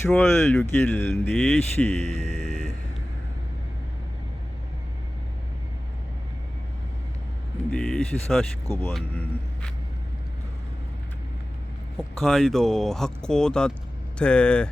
7월 6일 4시 4시 49분 홋카이도 하코다테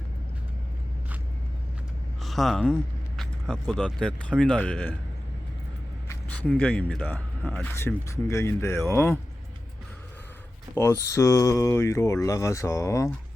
항 하코다테 터미널 풍경입니다. 아침 풍경인데요. 버스 위로 올라가서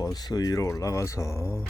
버스 위로 올라가서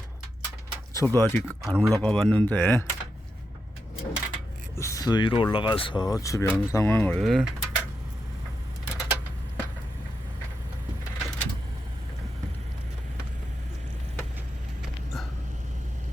저도 아직 안 올라가 봤는데 버스 위로 올라가서 주변 상황을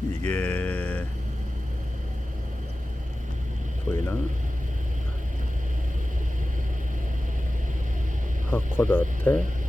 이게 보이나? 하코다테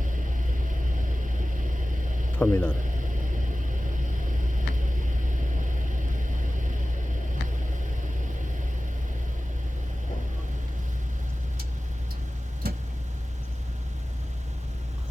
터미널.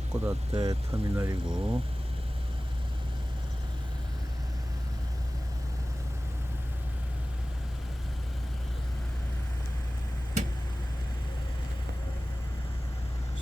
하코다테 터미널이고.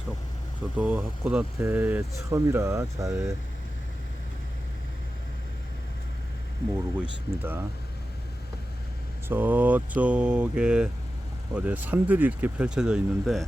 저, 저도 하코다테 처음이라 잘 모르고 있습니다. 저쪽에 어디 산들이 이렇게 펼쳐져 있는데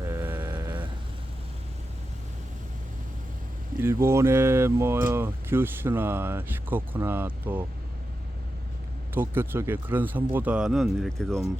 에, 일본의 뭐 규슈나 시코쿠나 또 도쿄 쪽에 그런 산보다는 이렇게 좀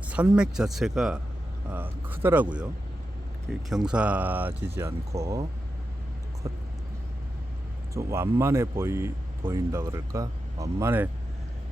산맥 자체가 아, 크더라고요. 경사지지 않고 커- 좀 완만해 보이 보인다 그럴까? 완만해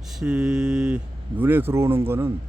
시 눈에 들어오는 거는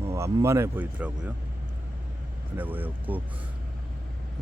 어, 완만해 보이더라고요. 안해 보였고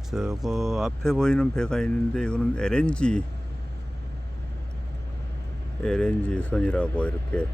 저거 앞에 보이는 배가 있는데 이거는 LNG LNG 선이라고 이렇게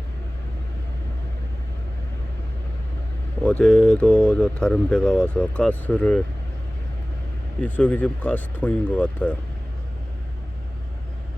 어제도 저 다른 배가 와서 가스를 이쪽이 지금 가스통인 것 같아요.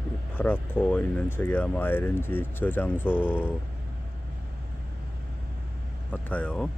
이 파랗고 있는 저게 아마 LNG 저장소 같아요.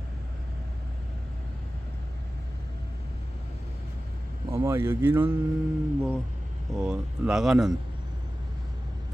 아마 여기는 뭐 어, 나가는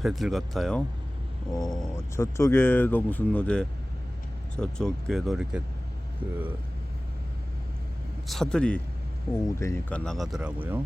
배들 같아요. 어, 저쪽에도 무슨 어제 저쪽에도 이렇게 그 차들이 오후 되니까 나가더라고요.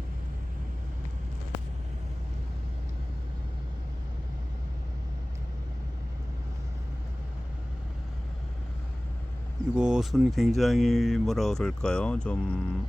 이곳은 굉장히 뭐라 그럴까요? 좀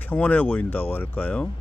평온해 보인다고 할까요?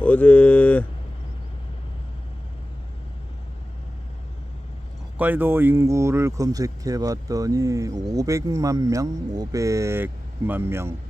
어제 홋카이도 인구를 검색해 봤더니 500만 명, 500만 명.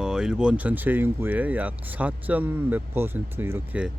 어, 일본 전체 인구의 약 4. 몇 퍼센트 이렇게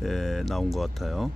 에, 나온 것 같아요.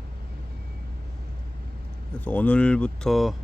그래서 오늘부터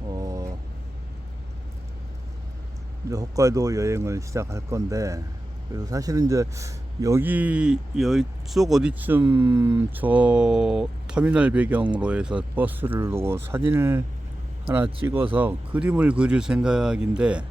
어, 이제 홋카이도 여행을 시작할 건데 그래서 사실은 이제 여기 이쪽 어디쯤 저 터미널 배경으로 해서 버스를 놓고 사진을 하나 찍어서 그림을 그릴 생각인데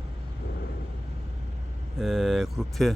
에, 그렇게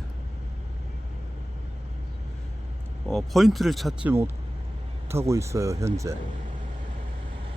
어, 포인트를 찾지 못하고 있어요 현재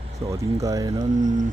그래서 어딘가에는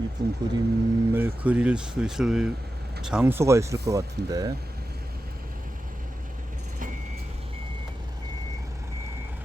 이쁜 그림을 그릴 수 있을 장소가 있을 것 같은데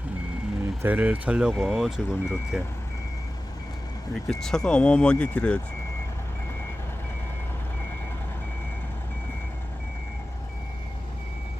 음, 이 배를 타려고 지금 이렇게 이렇게 차가 어마어마하게 길어요.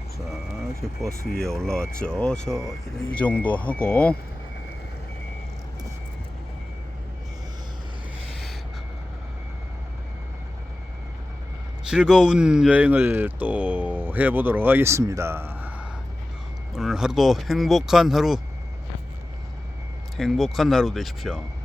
자, 이렇게 버스 위에 올라왔죠. 저 이 정도 하고 즐거운 여행을 또 해보도록 하겠습니다. 오늘 하루도 행복한 하루 행복한 하루 되십시오.